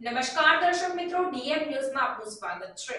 નમસ્કાર દર્શક મિત્રો, ડીએમ ન્યૂઝમાં આપનું સ્વાગત છે.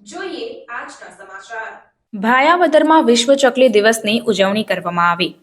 જોઈએ આજના સમાચાર. ભાયાવદરમાં વિશ્વ ચકલી દિવસની ઉજવણી કરવામાં આવી.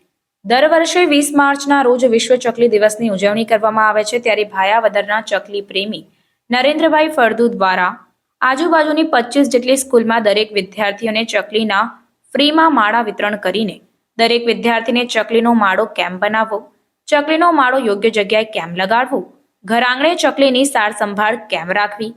દર વર્ષે વીસ માર્ચના રોજ વિશ્વ ચકલી દિવસની ઉજવણી કરવામાં આવે છે, ત્યારે ભાયાવદરના ચકલી પ્રેમી નરેન્દ્રભાઈ ફળદુ દ્વારા આજુબાજુની પચીસ જેટલી સ્કૂલમાં દરેક વિદ્યાર્થીઓને ચકલીના ફ્રીમાં માળા વિતરણ કરીને દરેક વિદ્યાર્થીને ચકલીનો માળો કેમ બનાવવો, ચકલીનો માળો યોગ્ય જગ્યાએ કેમ લગાડવો ઘર આંગણે ચકલીની સાર સંભાળ કેમ રાખવી?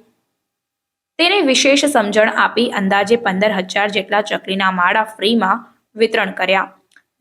તેને વિશેષ સમજણ આપી અંદાજે પંદર હજાર જેટલા ચકલીના માળા ફ્રીમાં વિતરણ કર્યા.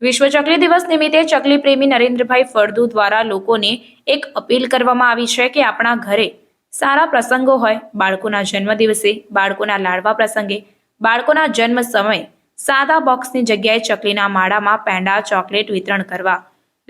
વિશ્વ ચકલી દિવસ નિમિત્તે ચકલી પ્રેમી નરેન્દ્રભાઈ ફળદુ દ્વારા લોકોને એક અપીલ કરવામાં આવી છે કે આપણા ઘરે સારા પ્રસંગો હોય. બાળકોના જન્મદિવસે બાળકોના લાડવા પ્રસંગે, બાળકોના જન્મ સમયે સાદા બોક્સની જગ્યાએ ચકલીના માળામાં પેંડા, ચોકલેટ વિતરણ કરવા.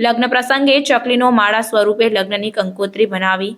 લગ્ન પ્રસંગે ચકલીનો માળા સ્વરૂપે લગ્નની કંકોત્રી બનાવી.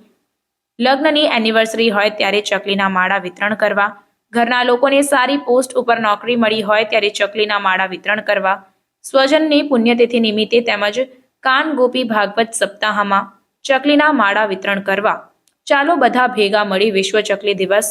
લગ્નની એનિવર્સરી હોય ત્યારે ચકલીના માળા વિતરણ કરવા. ઘરના લોકોને સારી પોસ્ટ ઉપર નોકરી મળી હોય ત્યારે ચકલીના માળા વિતરણ કરવા. સ્વજનની પુણ્યતિથિ નિમિત્તે તેમજ કાન ગોપી ભાગવત સપ્તાહમાં ચકલીના માળા વિતરણ કરવા. ચાલો બધા ભેગા મળી વિશ્વ ચકલી દિવસ.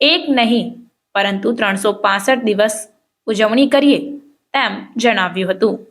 એક નહીં, પરંતુ ત્રણસો દિવસ ઉજવણી કરીએ, તેમ જણાવ્યું હતું.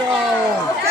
Chào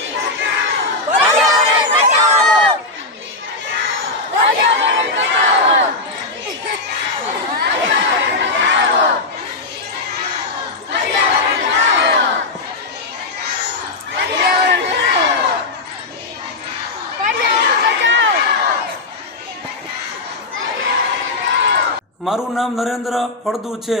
મારું નામ નરેન્દ્ર ફળદુ છે.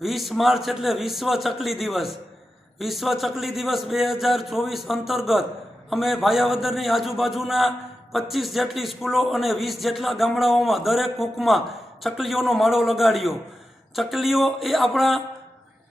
વીસ માર્ચ એટલે વિશ્વ ચકલી દિવસ. વિશ્વ ચકલી દિવસ બે હજાર ચોવીસ અંતર્ગત અમે ભાયાવદરની આજુબાજુના પચીસ જેટલી સ્કૂલો અને વીસ જેટલા ગામડાઓમાં દરેક કૂકમાં ચકલીઓનો માળો લગાડ્યો. ચકલીઓ એ આપણા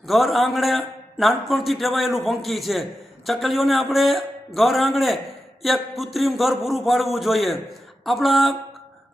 ઘર આંગણે નાનપણથી ટેવાયેલું પંખી છે. ચકલીઓને આપણે ઘર આંગણે એક કૃત્રિમ ઘર પૂરું પાડવું જોઈએ. આપણા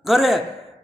ઘરે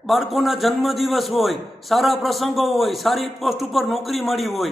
બાળકોના જન્મદિવસ હોય, સારા પ્રસંગો હોય, સારી પોસ્ટ ઉપર નોકરી મળી હોય,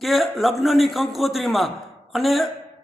કે લગ્નની કંકોત્રીમાં અને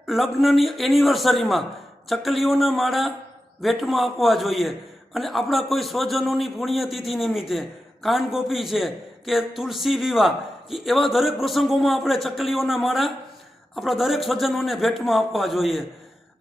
લગ્નની એનિવર્સરીમાં ચકલીઓના માળા ભેટમાં આપવા જોઈએ. અને આપણા કોઈ સ્વજનોની પુણ્યતિથિ નિમિત્તે કાનગોપી છે કે તુલસી વિવાહ, કે એવા દરેક પ્રસંગોમાં આપણે ચકલીઓના માળા આપણા દરેક સ્વજનોને ભેટમાં આપવા જોઈએ.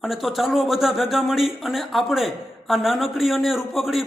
અને તો ચાલો બધા ભેગા મળી અને આપણે આ નાનકડી અને રૂપકડી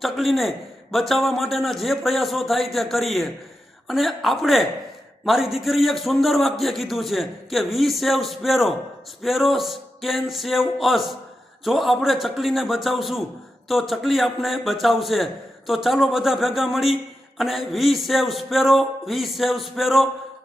ચકલીને બચાવવા માટેના જે પ્રયાસો થાય તે કરીએ. અને આપણે, મારી દીકરીએ એક સુંદર વાક્ય કીધું છે કે we save sparrow sparrow can save us જો આપણે ચકલીને બચાવશું, તો ચકલી આપણે બચાવશે. તો ચાલો બધા ભેગા મળી અને વી સેવ સ્પેરો વી સેવ સ્પેરો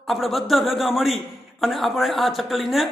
આપણે બધા ભેગા મળી અને આપણે આ ચકલીને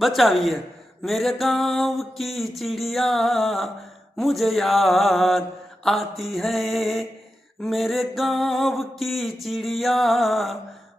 બચાવીએ. મેરે ગાંવ કી ચીડિયા, મુજે યાદ आती है। मेरे गाँव की चिड़िया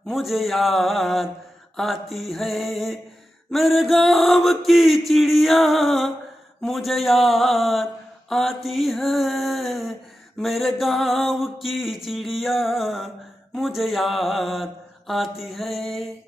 मुझे याद आती है। मेरे गाँव की चिड़िया मुझे याद आती है। मेरे गाँव की चिड़िया मुझे याद आती है।